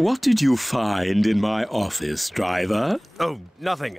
What did you find in my office, driver? Oh, nothing.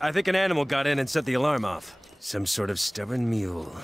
I think an animal got in and set the alarm off. Some sort of stubborn mule.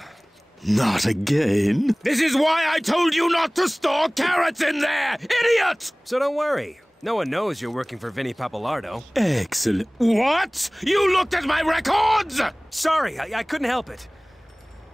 Not again. This is why I told you not to store carrots in there, idiot! So don't worry. No one knows you're working for Vinnie Pappalardo. Excellent. What? You looked at my records? Sorry, I, I couldn't help it.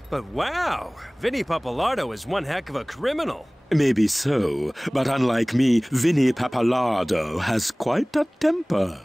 But wow, Vinnie Pappalardo is one heck of a criminal. Maybe so, but unlike me, Vinnie Pappalardo has quite a temper.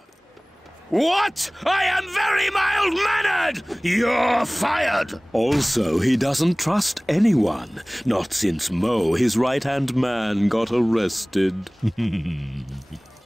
What? I am very mild-mannered! You're fired! Also, he doesn't trust anyone. Not since Mo, his right-hand man, got arrested.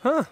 huh.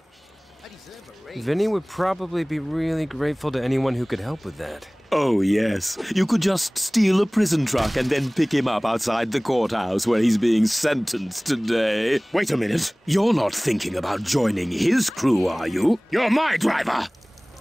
Vinny would probably be really grateful to anyone who could help with that. Oh, yes. You could just steal a prison truck and then pick him up outside the courthouse where he's being sentenced today. Wait a minute. You're not thinking about joining his crew, are you? You're my driver!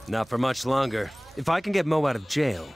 Not for much longer. If I can get Mo out of jail,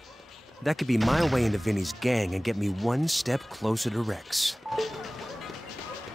that could be my way into Vinny's gang and get me one step closer to Rex.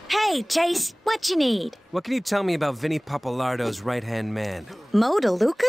Hey, Chase, what you need? What can you tell me about Vinny Pappalardo's right-hand man? Mo DeLuca?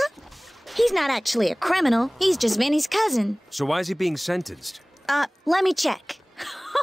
He's not actually a criminal. He's just Vinny's cousin. So why is he being sentenced? Uh, let me check.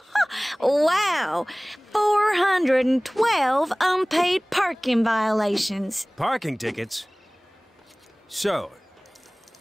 wow! 412 unpaid parking violations. Parking tickets? So,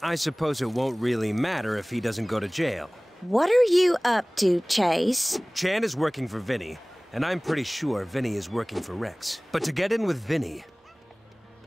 I suppose it won't really matter if he doesn't go to jail. What are you up to, Chase? Chan is working for Vinny, and I'm pretty sure Vinny is working for Rex. But to get in with Vinny,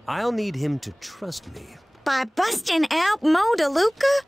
I'll need him to trust me. By busting out Mo DeLuca?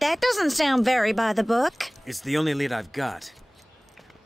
That doesn't sound very by the book. It's the only lead I've got.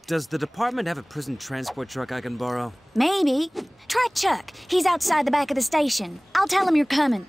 Does the department have a prison transport truck I can borrow? Maybe. Try Chuck. He's outside the back of the station. I'll tell him you're coming.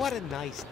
What a nice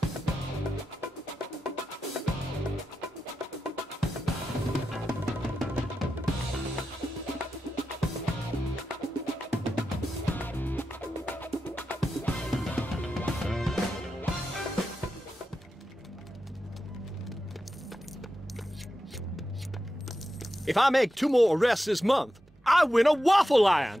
If I make two more arrests this month, I win a waffle iron.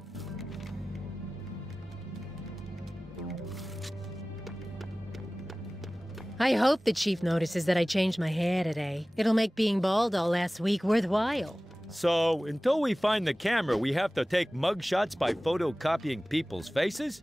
I hope the chief notices that I changed my hair today. It'll make being bald all last week worthwhile. So, until we find the camera, we have to take mugshots by photocopying people's faces?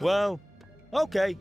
Well, okay.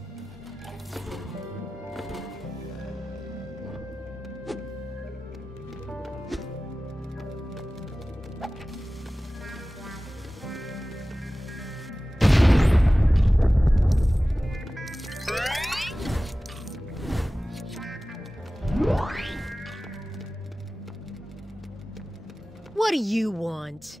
What do you want?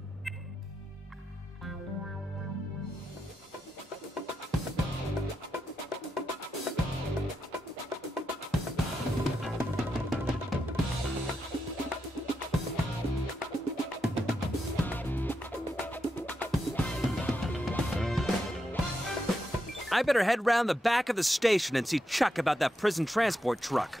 Better head round the back of the station and see Chuck about that prison transport truck.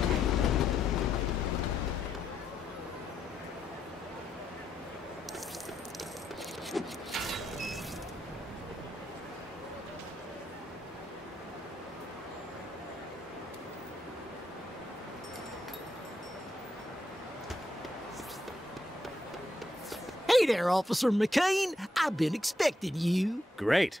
Hey there, Officer McCain. I've been expecting you. Great.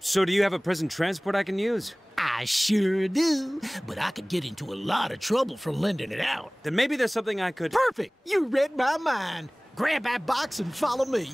So do you have a prison transport I can use? I sure do, but I could get into a lot of trouble for lending it out. Then maybe there's something I could... Perfect. You read my mind. Grab that box and follow me.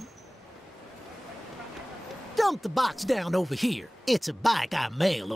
Dump the box down over here. It's a bike I mail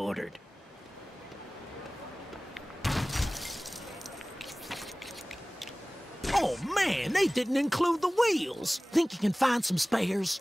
Oh man, they didn't include the wheels. Think you can find some spares?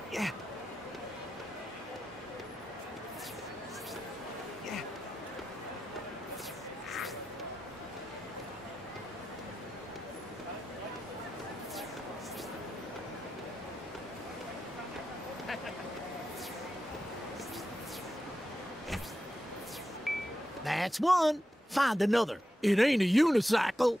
That's one. Find another. It ain't a unicycle.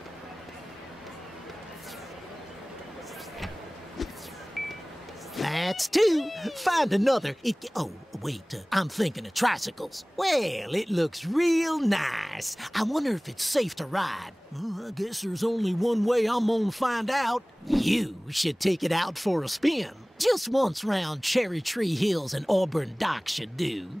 That's two. Find another. It. Oh, wait. Uh, I'm thinking of tricycles. Well, it looks real nice. I wonder if it's safe to ride. Well, I guess there's only one way I'm gonna find out. You should take it out for a spin. Just once round Cherry Tree Hills and Auburn Dock should do.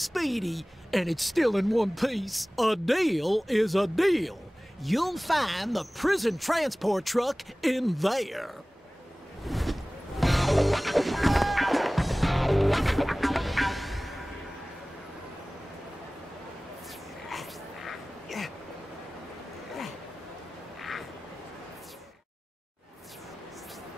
Speedy, and it's still in one piece. A deal is a deal. You'll find the prison transport truck in there.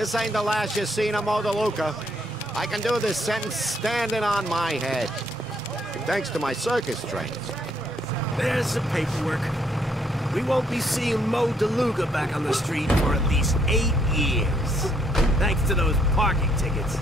This ain't the last you seen of Mo DeLuca. I can do this sentence standing on my head. Thanks to my circus trainers. There's the paperwork. We won't be seeing Mo DeLuca back on the street for at least eight years. Thanks to those parking tickets.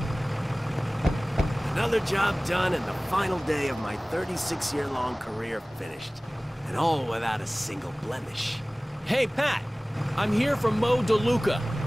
Another job done and the final day of my 36-year-long career finished. And all without a single blemish. Hey, Pat. I'm here from Mo DeLuca.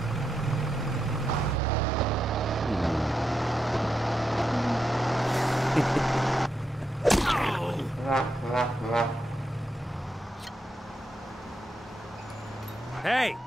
Hey!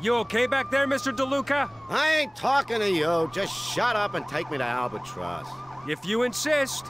You okay back there, Mr. DeLuca? I ain't talking to you. Just shut up and take me to Albatross. If you insist.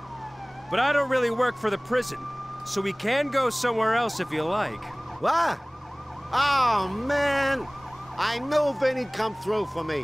But I don't really work for the prison, so we can go somewhere else if you like. What? Oh, man. I knew Vinny'd come through for me.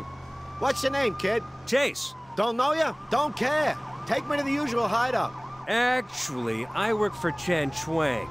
What's your name, kid? Chase. Don't know you? Don't care. Take me to the usual hideout. Actually, I work for Chan Chuang.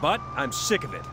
But I'm sick of it.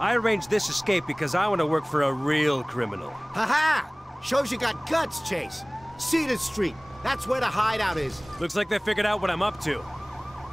I arranged this escape because I want to work for a real criminal. Ha-ha! Shows you got guts, Chase. Cedar Street. That's where the hideout is. Looks like they figured out what I'm up to.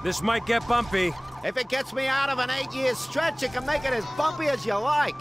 This might get bumpy. If it gets me out of an eight-year stretch, you can make it as bumpy as you like.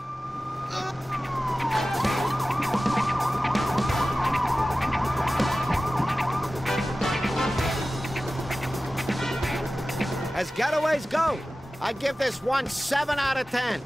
As getaways go, I give this one 7 out of 10.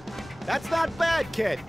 That's not bad, kid.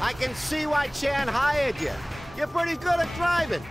I can see why Chan hired you. You're pretty good at driving.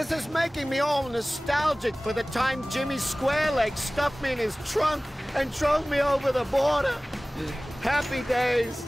This is making me all nostalgic for the time Jimmy Squarelegs stuffed me in his trunk and drove me over the border. Happy days.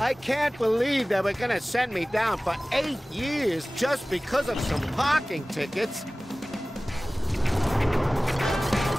I can't believe they were gonna send me down for eight years just because of some parking tickets.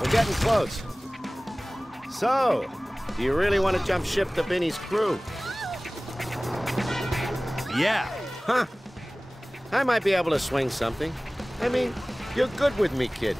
We're getting close. So, do you really want to jump ship to Vinny's crew? Yeah. Huh. I might be able to swing something. I mean, you're good with me, kid.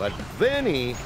But Vinny,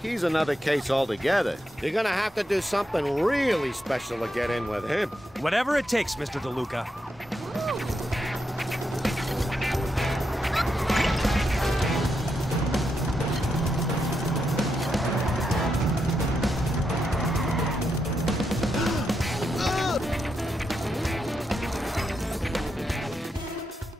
he's another case altogether. You're gonna have to do something really special to get in with him. Whatever it takes, Mr. DeLuca.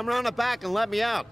Come around the back and let me out.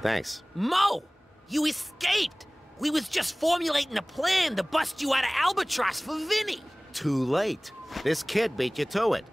Thanks. Mo! You escaped! We was just formulating a plan to bust you out of Albatross for Vinny! Too late. This kid beat you to it.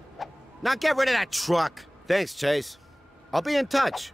Now get rid of that truck. Thanks, Chase. I'll be in touch.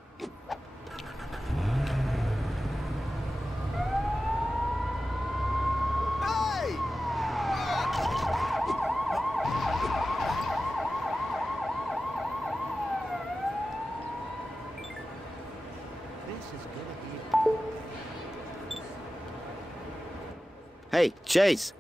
Hey, Chase.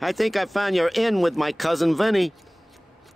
I think I found your in with my cousin Vinny.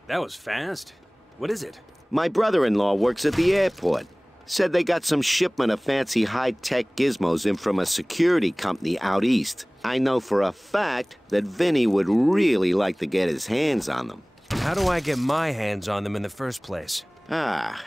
That was fast. What is it? My brother-in-law works at the airport. Said they got some shipment of fancy high-tech gizmos in from a security company out east. I know for a fact that Vinny would really like to get his hands on them. How do I get my hands on them in the first place? Ah.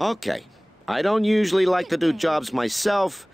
Okay. I don't usually like to do jobs myself,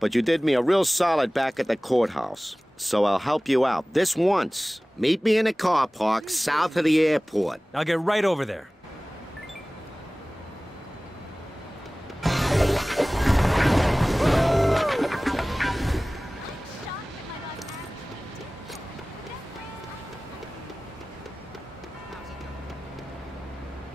but you did me a real solid back at the courthouse. So I'll help you out. This once. Meet me in a car park south of the airport. I'll get right over there.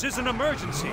This is an emergency.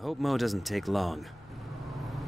I hope Mo doesn't take long.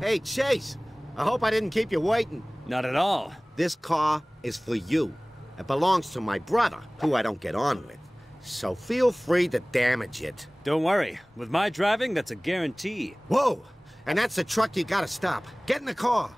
Hey, Chase. I hope I didn't keep you waiting. Not at all. This car is for you. It belongs to my brother, who I don't get on with. So feel free to damage it. Don't worry. With my driving, that's a guarantee. Whoa! And that's the truck you gotta stop. Get in the car.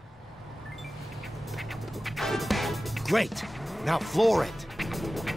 Great. Now floor it.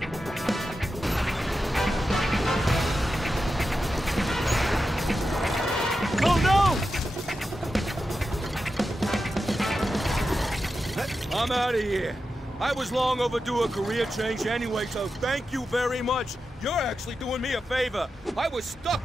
I'm out of here. I was long overdue a career change anyway, so thank you very much. You're actually doing me a favor. I was stuck.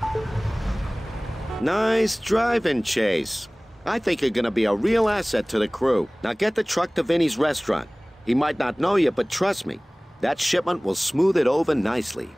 Nice driving, Chase. I think you're gonna be a real asset to the crew. Now get the truck to Vinny's restaurant. He might not know you, but trust me, that shipment will smooth it over nicely.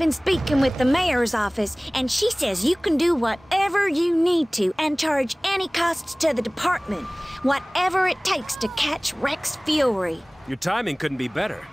Been speaking with the mayor's office, and she says you can do whatever you need to and charge any costs to the department. Whatever it takes to catch Rex Fury. Your timing couldn't be better.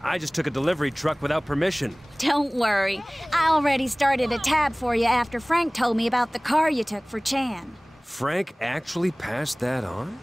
I just took a delivery truck without permission. Don't worry. I already started a tab for you after Frank told me about the car you took for Chan. Frank actually passed that on?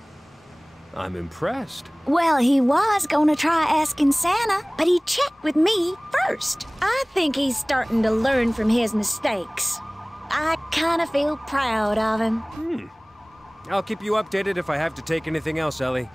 I'm impressed. Well, he was gonna try asking Santa, but he checked with me first. I think he's starting to learn from his mistakes. I kinda feel proud of him. Hmm. I'll keep you updated if I have to take anything else, Ellie.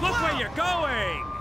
Look where you're going!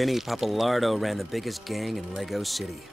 Vinny Pappalardo ran the biggest gang in Lego City.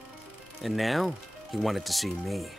And now, he wanted to see me.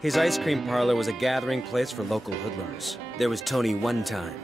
His ice cream parlor was a gathering place for local hoodlums. There was Tony One Time.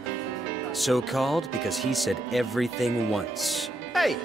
So called because he said everything once. Hey!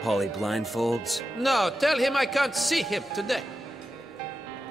Polly Blindfolds, No, tell him I can't see him today.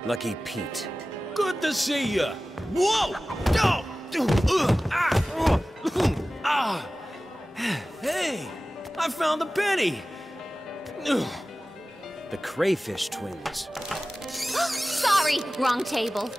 Lucky Pete, Good to see you. Whoa! Oh! Uh, ah. Hey, I found the penny. Ugh. the Crayfish Twins, Sorry, wrong table.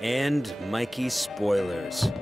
and Mikey Spoilers.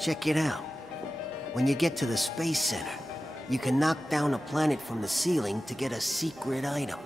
Check it out. When you get to the Space Center, you can knock down a planet from the ceiling to get a secret item.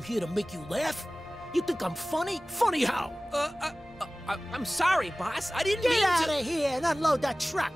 I'm here to make you laugh? You think I'm funny? Funny how? Uh, uh, uh, I- I'm sorry, boss. I didn't Get mean out of here and unload that truck.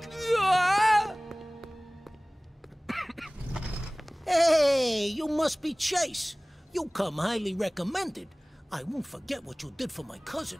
Hey, you must be Chase. You come highly recommended. I won't forget what you did for my cousin.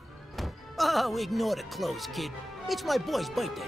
Oh, ignore the clothes, kid. It's my boy's birthday.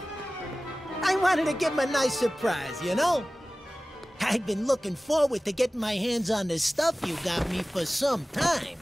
I wanted to give him a nice surprise, you know? I've been looking forward to getting my hands on the stuff you got me for some time.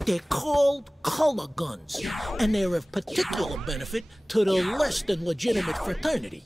They're called color guns, and they're of particular benefit to the less than legitimate fraternity.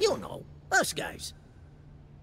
You know, us guys.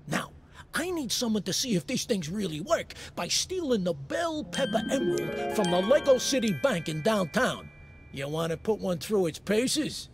Now, I need someone to see if these things really work by stealing the Bell Pepper Emerald from the Lego City Bank in downtown. You want to put one through its paces?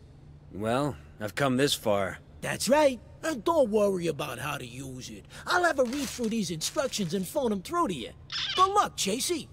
Well, I've come this far. That's right. And don't worry about how to use it. I'll have a read through these instructions and phone them through to you. Good luck, Chasey.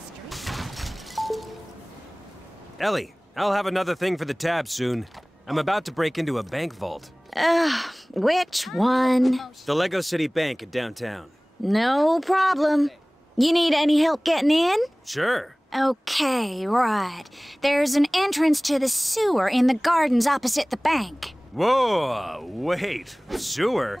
Ellie, I'll have another thing for the tab soon. I'm about to break into a bank vault. Ugh, which one? The Lego City Bank in downtown. No problem. You need any help getting in? Sure. Okay, right. There's an entrance to the sewer in the gardens opposite the bank. Whoa, wait. Sewer?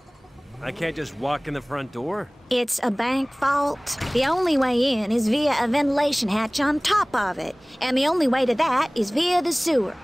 I can't just walk in the front door? It's a bank vault. The only way in is via a ventilation hatch on top of it, and the only way to that is via the sewer.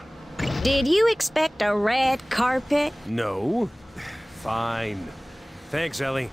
Did you expect a red carpet? No. Fine. Thanks, Ellie.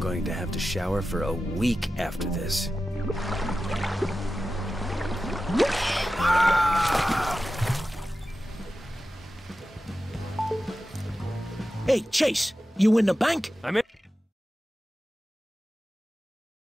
I am going to have to shower for a week after this. Hey, Chase, you in the bank? I'm in.